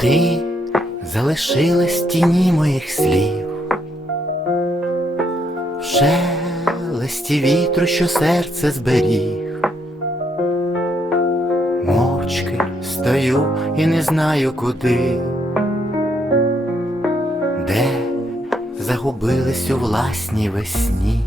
Ти залишилась тіні моїх слів, в шелесті вітру, що серце зберіг. Мовчки стою і не знаю куди, де загубились у власній весні.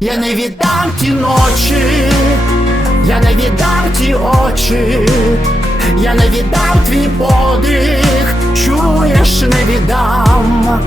Я не віддам ті ночі, я не віддам ті очі, я не віддам твій подих, чуєш, не віддам.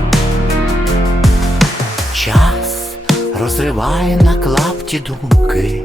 Час розриває на клапті думки,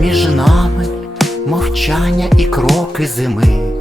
між нами мовчання і кроки зими.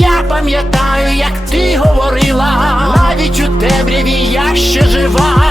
Я пам'ятаю, як ти говорила, навіть у темряві я ще жива.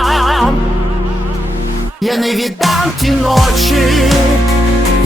Я не віддам ті ночі,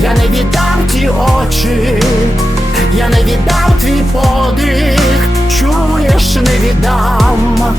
я не віддам ті очі, я не віддам твій подих, чуєш, не віддам.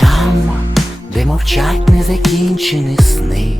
Там, де мовчать незакінчені сни,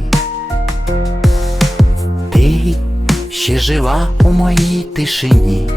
ще жива у моїй тишині.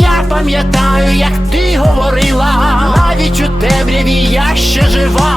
Я пам'ятаю, як ти говорила, навіть у темряві я ще жива.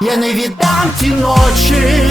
Я не віддам ті ночі,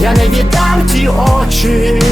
я не віддам ті очі,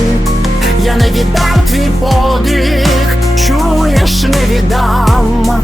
я не віддам твій подих, чуєш, не віддам.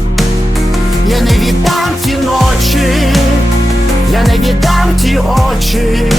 Я не віддам ті ночі, я не віддам ті очі,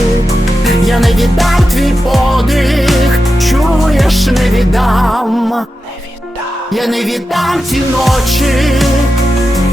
я не віддам твій подих, чуєш, не віддам. не віддам, Я не віддам ті ночі,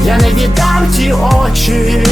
я не віддам ті очі,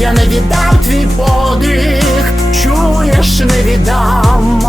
я не віддам твій подих, чуєш, не віддам.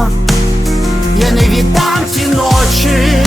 Я не віддам ті ночі,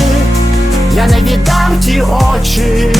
я не віддам ті очі,